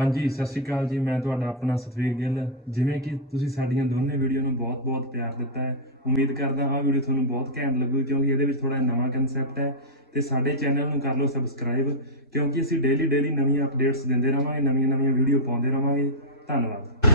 ਹਾਂਜੀ, ਸਤਿ ਸ਼੍ਰੀ ਅਕਾਲ ਜੀ। ਮੈਂ ਤੁਹਾਡਾ ਆਪਣਾ ਸਤਵੀਰ ਗਿੱਲ। ਜਿਵੇਂ ਕਿ ਤੁਸੀਂ ਸਾਡੀਆਂ ਦੋਨੇ ਵੀਡੀਓ ਨੂੰ ਬਹੁਤ-ਬਹੁਤ ਪਿਆਰ ਦਿੱਤਾ ਹੈ। ਉਮੀਦ ਕਰਦਾ ਹਾਂ ਵੀਡੀਓ ਤੁਹਾਨੂੰ ਬਹੁਤ ਘੈਂਟ ਲੱਗੂ, ਕਿਉਂਕਿ ਇਹਦੇ ਵਿੱਚ ਥੋੜਾ ਨਵਾਂ ਕਨਸੈਪਟ ਹੈ। ਤੇ ਸਾਡੇ ਚੈਨਲ ਨੂੰ ਕਰ ਲਓ ਸਬਸਕ੍ਰਾਈਬ ਕਿਉਂਕਿ ਅਸੀਂ ਡੇਲੀ ਡੇਲੀ ਨਵੀਆਂ ਅਪਡੇਟਸ ਦਿੰਦੇ ਰਵਾਂਗੇ ਨਵੀਆਂ-ਨਵੀਆਂ ਵੀਡੀਓ ਪਾਉਂਦੇ ਰਵਾਂਗੇ ਧੰਨਵਾਦ।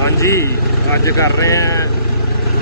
ਹਾਂਜੀ, ਅੱਜ ਕਰ ਰਹੇ ਆ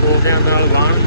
ਤੋਤਿਆਂ ਨਾਲ ਵਾਹਣ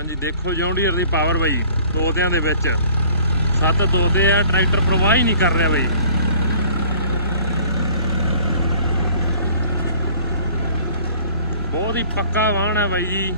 ਹਾਂਜੀ, ਦੇਖੋ ਜੌਂਡੀਅਰ ਦੀ ਪਾਵਰ ਬਾਈ, ਤੋਤਿਆਂ ਦੇ ਵਿੱਚ। ਸੱਤ ਤੋਤੇ ਆ, ਟਰੈਕਟਰ ਪ੍ਰਵਾਹ ਹੀ ਨਹੀਂ ਕਰ ਰਿਹਾ ਬਾਈ। ਬਹੁਤ ਹੀ ਪੱਕਾ ਵਾਹਣ ਹੈ ਬਾਈ ਜੀ।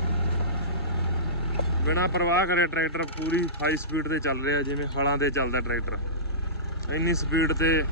ਬਿਨਾ ਪ੍ਰਵਾਹ ਕਰੇ ਟਰੈਕਟਰ ਪੂਰੀ ਹਾਈ ਸਪੀਡ ਤੇ ਚੱਲ ਰਿਹਾ, ਜਿਵੇਂ ਹਲਾਂ ਤੇ ਚੱਲਦਾ ਟਰੈਕਟਰ। ਇੰਨੀ ਸਪੀਡ ਤੇ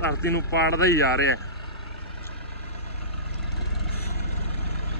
ਧਰਤੀ ਨੂੰ ਪਾੜਦਾ ਹੀ ਜਾ ਰਿਹਾ।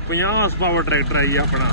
50 ਪਾਵਰ ਟਰੈਕਟਰ ਆਈ ਆਪਣਾ।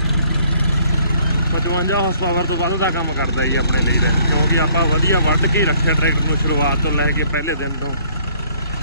55 ਹਾਰਸ ਪਾਵਰ ਤੋਂ ਵੱਧ ਦਾ ਕੰਮ ਕਰਦਾ ਜੀ ਆਪਣੇ ਲਈ ਤਾਂ, ਕਿਉਂਕਿ ਆਪਾਂ ਵਧੀਆ ਵੱਢ ਕੇ ਹੀ ਰੱਖਿਆ ਟਰੈਕਟਰ ਨੂੰ ਸ਼ੁਰੂਆਤ ਤੋਂ ਲੈ ਕੇ ਪਹਿਲੇ ਦਿਨ ਤੋਂ।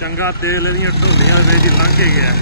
ਚੰਗਾ ਤੇਲ ਇਹਦੀਆਂ ਢੋਲੀਆਂ ਦੇ ਵਿੱਚ ਲੰਘ ਕੇ ਗਿਆ।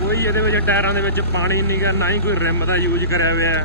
ਕੋਈ ਇਹਦੇ ਵਿੱਚ ਟਾਇਰਾਂ ਦੇ ਵਿੱਚ ਪਾਣੀ ਨਹੀਂਗਾ ਨਾ ਹੀ ਕੋਈ ਰਿਮ ਦਾ ਯੂਜ਼ ਕਰਿਆ ਹੋਇਆ। ਹੈ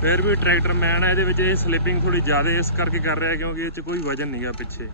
ਫਿਰ ਵੀ ਟਰੈਕਟਰ ਮੈਨ ਹੈ ਇਹਦੇ ਵਿੱਚ ਇਹ ਸਲਿਪਿੰਗ ਥੋੜੀ ਜ਼ਿਆਦਾ ਇਸ ਕਰਕੇ ਕਰ ਰਿਹਾ ਕਿਉਂਕਿ ਇਹ 'ਚ ਕੋਈ ਵਜਨ ਨਹੀਂਗਾ ਪਿੱਛੇ।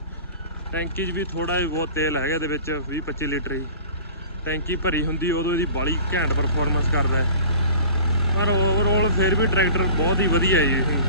ਟੈਂਕੀ 'ਚ ਵੀ ਥੋੜਾ ਜਿਹਾ ਬਹੁਤ ਤੇਲ ਹੈਗਾ ਇਹਦੇ ਵਿੱਚ 20 25 ਲੀਟਰ ਹੀ। ਟੈਂਕੀ ਭਰੀ ਹੁੰਦੀ, ਉਦੋਂ ਇਹਦੀ ਬਾਲੀ ਘੈਂਟ ਪਰਫਾਰਮੈਂਸ ਕਰਦਾ ਪਰ ਓਵਰਆਲ ਫਿਰ ਵੀ ਟਰੈਕਟਰ ਬਹੁਤ ਹੀ ਵਧੀਆ ਹੈ ਇਹ।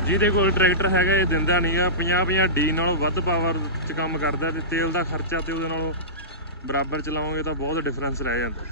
ਜਿਹਦੇ ਕੋਲ ਟਰੈਕਟਰ ਹੈਗਾ, ਇਹ ਦਿੰਦਾ ਨਹੀਂ ਨਹੀਂਗਾ 50 50 ਡੀ ਨਾਲੋਂ ਵੱਧ ਪਾਵਰ 'ਚ ਕੰਮ ਕਰਦਾ ਤੇ ਤੇਲ ਦਾ ਖਰਚਾ ਤੇ ਉਹਦੇ ਨਾਲੋਂ ਬਰਾਬਰ ਚਲਾਉਂਗੇ ਤਾਂ ਬਹੁਤ ਡਿਫਰੈਂਸ ਰਹਿ ਜਾਂਦਾ।